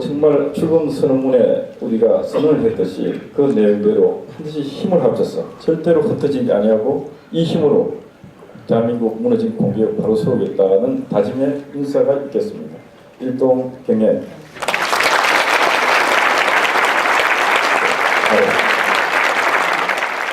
정말 출범 선언문에 우리가 선언을 했듯이 그 내용대로 반드시 힘을 합쳐서 절대로 흩어지지 아니하고 이 힘으로 대한민국 무너진 공기を바로 세우겠다는 다짐의 인사가 있겠습니다. 일동 경례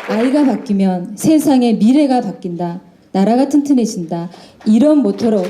아이가 바뀌면 세상의 미래가 바뀐다. 나라가 튼튼해진다. 이런 모토로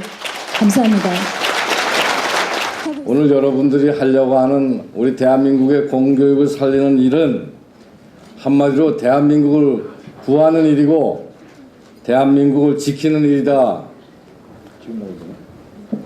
감사합니다. 오늘 여러분들이 하려고 하는 우리 대한민국의 공교육을 살리는 일은 한마디로 대한민국을 구하는 일이고 대한민국을 지키는 일이다.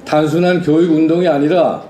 단순한 교육 운동이 아니라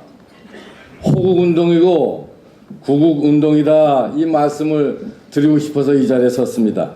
호국 운동이고 구국 운동이다. 이 말씀을 드리고 싶어서 이 자리에 섰습니다.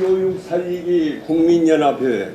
공교육 살리기 국민연합회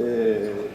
에,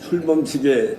출범식에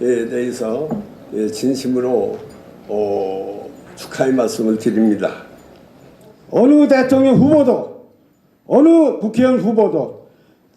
에 대해서 에, 진심으로 어, 축하의 말씀을 드립니다. 어느 대통령 후보도 어느 국회의원 후보도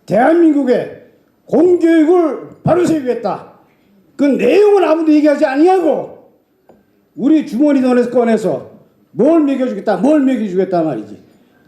대한민국의 공교육을 바로 세우겠다. 그 내용은 아무도 얘기하지 아니하고 우리 주머니 돈에서 꺼내서 뭘 먹여주겠다, 뭘 먹여주겠다 말이지.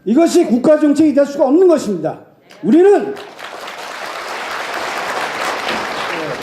이것이 국가 정책이 될 수가 없는 것입니다. 우리는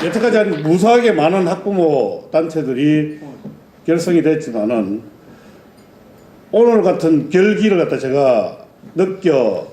여태까지 한 무수하게 많은 학부모 단체들이 결성이 됐지만은 오늘 같은 결기를 갖다 제가 느껴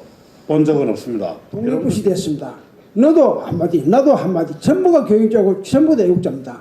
본 적은 없습니다. 독립부시 됐습니다. 너도 한마디, 나도 한마디. 전부가 교육자고 전부 다 교육자입니다.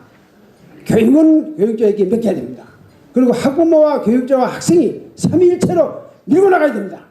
교육은 교육자에게 맡겨야 됩니다. 그리고 학부모와 교육자와 학생이 삼위일체로 밀고 나가야 됩니다.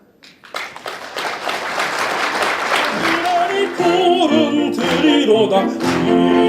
들이로다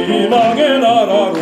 희망의 나라로.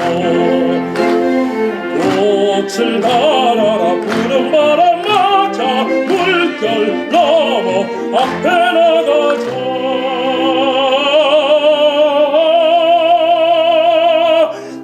꽃을 달아라 푸른 바람 맞아 물결 넘어 앞에 나가자.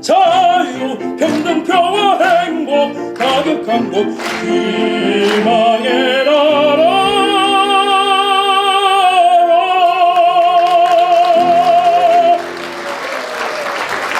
자유 평등 평화 행복 가득한 곳 희망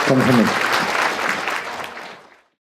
감사합니다.